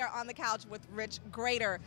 are on the couch with Rich Graeter.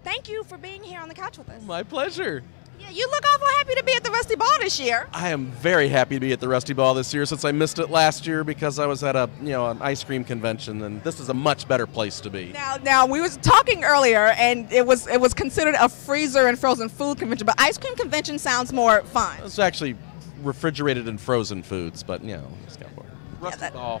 Thank you for being here on the couch with us. My pleasure. Yeah, you look awful happy to be at the Rusty Ball this year. I am very happy to be at the Rusty Ball this year since I missed it last year because I was at a you know an ice cream convention and this is a much better place to be. Now, now we was talking earlier, and it was it was considered a freezer and frozen food convention, but ice cream convention sounds more fun. It's actually refrigerated and frozen foods, but you know, it's got more. Rusty that- Ball,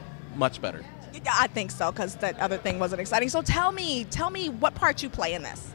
much better. Yeah, I think so, because that other thing wasn't exciting. So tell me, tell me what part you play in this.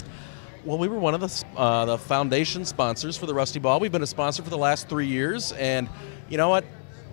Well, we were one of the uh, the foundation sponsors for the Rusty Ball. We've been a sponsor for the last three years, and you know what?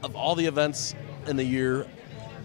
Of all the events in the year,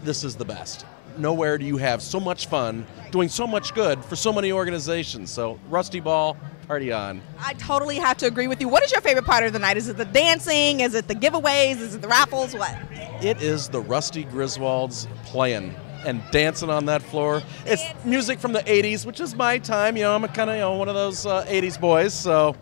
this is the best. Nowhere do you have so much fun doing so much good for so many organizations. So, Rusty Ball, party on. I totally have to agree with you. What is your favorite part of the night? Is it the dancing? Is it the giveaways? Is it the raffles? What? It is the Rusty Griswolds playing and dancing on that floor. It's music from the '80s, which is my time. You know, I'm a kind of you know one of those uh, '80s boys, so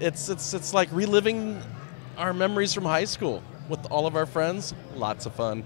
it's it's it's like reliving our memories from high school with all of our friends. Lots of fun.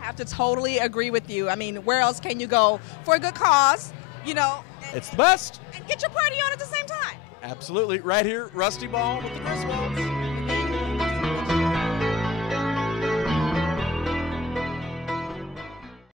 I have to totally agree with you. I mean, where else can you go for a good cause? You know, and, It's the best. and get your party on at the same time. Absolutely, right here, Rusty Ball with the Griswolds.